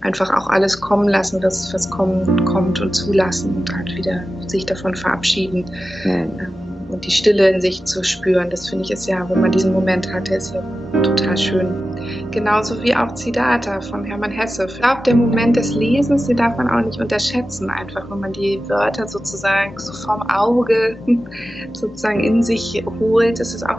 einfach auch alles kommen lassen, dass was kommt, kommt und zulassen und halt wieder sich davon verabschieden. Mhm. Und die Stille in sich zu spüren, das finde ich ist ja, wenn man diesen Moment hatte, ist ja total schön. Genauso wie auch Zidata von Hermann Hesse. Ich glaube, der Moment des Lesens, den darf man auch nicht unterschätzen, einfach wenn man die Wörter sozusagen so vom Auge sozusagen in sich holt. Das ist auch,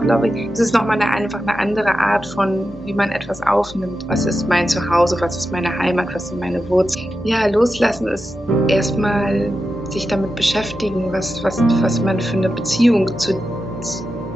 glaube ich, ist nochmal eine, einfach eine andere Art von, wie man etwas aufnimmt. Was ist mein Zuhause, was ist meine Heimat, was sind meine Wurzeln? Ja, loslassen ist erstmal sich damit beschäftigen, was, was, was man für eine Beziehung zu,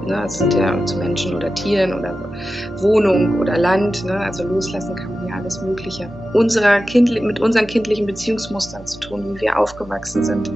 Ne? Sind ja zu Menschen oder Tieren oder Wohnung oder Land. Ne? Also loslassen kann man ja alles Mögliche. Unserer kind, mit unseren kindlichen Beziehungsmustern zu tun, wie wir aufgewachsen sind,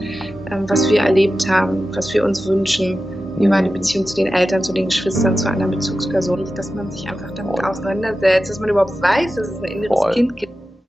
ähm, was wir erlebt haben, was wir uns wünschen. Wie war die Beziehung zu den Eltern, zu den Geschwistern, zu einer Bezugsperson? Dass man sich einfach damit auseinandersetzt, dass man überhaupt weiß, dass es ein inneres Voll. Kind gibt